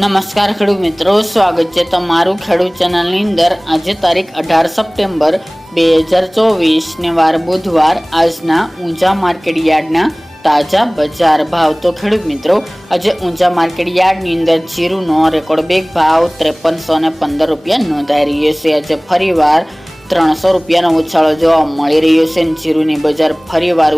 નમસ્કાર ખેડૂત મિત્રો, સ્વાગત છે તમારું ખેડૂત ચેનલની અંદર. આજે તારીખ અઢાર સપ્ટેમ્બર બે હજાર ચોવીસને વાર બુધવાર આજના ઊંઝા માર્કેટ યાર્ડના તાજા બજાર ભાવ. તો ખેડૂત મિત્રો, આજે ઊંઝા માર્કેટ યાર્ડની અંદર જીરુનો રેકોર્ડ બેગ ભાવ ત્રેપનસો ને પંદર રૂપિયા નોંધાઈ રહ્યો છે. આજે ફરીવાર ત્રણસો રૂપિયાનો ઉછાળો જોવા મળી રહ્યો છે અને જીરુની બજાર ફરીવાર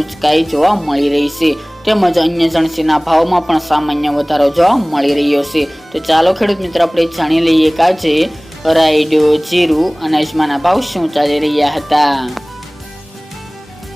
ઉચકાઈ જોવા મળી રહી છે. તેમજ અન્ય જણસીના ભાવમાં પણ સામાન્ય વધારો જોવા મળી રહ્યો છે. તો ચાલો ખેડૂત મિત્રો, આપણે જાણી લઈએ કે આજે રાયડો, જીરું અને અજમાના ભાવ શું ચાલી રહ્યા હતા.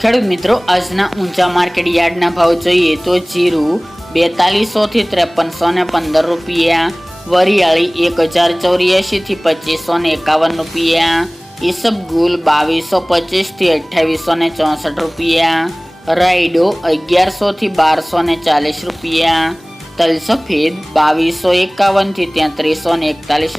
ખેડૂત મિત્રો, આજના ઊંચા માર્કેટ યાર્ડના ભાવ જોઈએ તો જીરું બેતાલીસોથી ત્રેપનસો ને પંદર રૂપિયા, વરિયાળી એક હજાર ચોર્યાસીથી પચીસો ને એકાવન રૂપિયા, ઈસબગુલ બાવીસો પચીસથી અઠ્યાવીસો ને ચોસઠ રૂપિયા રાયડો અગિયારસો થી બારસો ને ચાલીસ રૂપિયા. તલ સફેદ બાવીસો એકાવનથી તેત્રીસો ને એકતાલીસ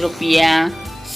રૂપિયા.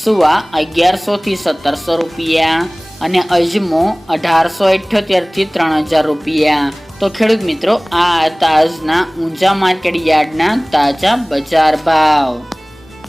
સુવા અગિયારસો થી સત્તરસો રૂપિયા. અને અજમો અઢારસો અઠ્યોતેરથી ત્રણ હજાર રૂપિયા. તો ખેડૂત મિત્રો, આ હતા આજના ઊંઝા માર્કેટ યાર્ડના તાજા બજાર ભાવ.